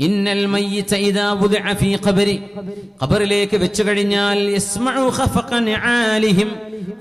ഇന്നൽ മയ്യിത ഇദാ ഫീ വെച്ചു കഴിഞ്ഞാൽ യസ്മഉ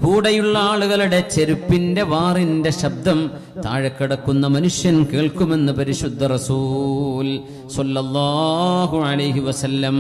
കൂടെയുള്ള ആളുകളുടെ ചെരുപ്പിന്റെ വാറിന്റെ ശബ്ദം താഴെ കിടക്കുന്ന മനുഷ്യൻ കേൾക്കുമെന്ന് പരിശുദ്ധ റസൂൽ സ്വല്ലല്ലാഹു അലൈഹി വസല്ലം.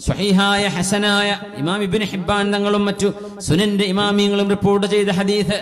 സ്വഹീഹായ ഹസനായ ഇമാം ഇബ്നു ഹിബ്ബാൻ തങ്ങളും മറ്റു സുനന്റെ ഇമാമിയങ്ങളും റിപ്പോർട്ട് ചെയ്ത ഹദീസ്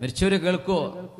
മരിച്ചവര് കേൾക്കോ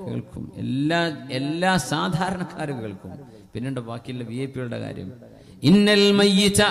കേൾക്കും. എല്ലാ എല്ലാ സാധാരണക്കാരും കേൾക്കും. പിന്നീട് ബാക്കിയുള്ള വി ഐ പികളുടെ കാര്യം? ഇന്നൽ മയ്യിച്ച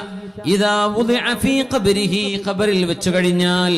ഇദാ വുദിഅ ഫീ ഖബ്രിഹി ഖബറിൽ വെച്ചു കഴിഞ്ഞാൽ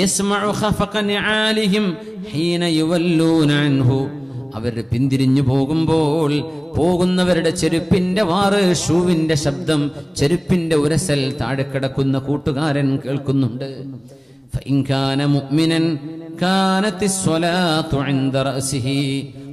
യസ്മഉ ഖഫഖ നിആലിഹിം ഹീന യുവല്ലൂന അൻഹു. അവർ പിന്തിരിഞ്ഞു പോകുമ്പോൾ പോകുന്നവരുടെ ചെരുപ്പിന്റെ വാറ് ഷൂവിന്റെ ശബ്ദം ചെരുപ്പിന്റെ ഉരസൽ താഴെ കിടക്കുന്ന കൂട്ടുകാരൻ കേൾക്കുന്നുണ്ട്. ഫൈൻകാന മുഅ്മിനൻ مؤمنا كانت الصلاة عند رأسه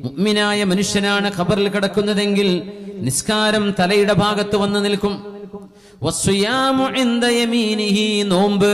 മുഅ്മിനായ മനുഷ്യനാണ് ഖബറിൽ കിടക്കുന്നതെങ്കിൽ നിസ്കാരം തലയുടെ ഭാഗത്ത് വന്ന് നിൽക്കും വസ്സുയാമു ഇൻദ യമീനിഹി നോമ്പ്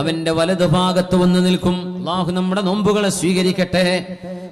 അവന്റെ വലതു ഭാഗത്ത് വന്ന് നിൽക്കും അല്ലാഹു നമ്മുടെ നോമ്പുകളെ സ്വീകരിക്കട്ടെ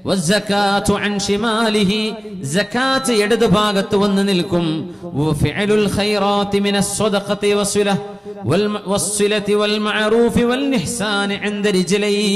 വസ്സകാത്തു അൻ ഷിമാലിഹി സകാത്ത് ഇടതു ഭാഗത്ത് വന്ന് നിൽക്കും വഫിഅലുൽ ഖൈറാത്തി മിനസ് സ്വദഖത്തി വസ്സുല والصلة والمعروف والإحسان عند رجليه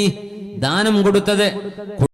ദാനം കൊടുത്തത്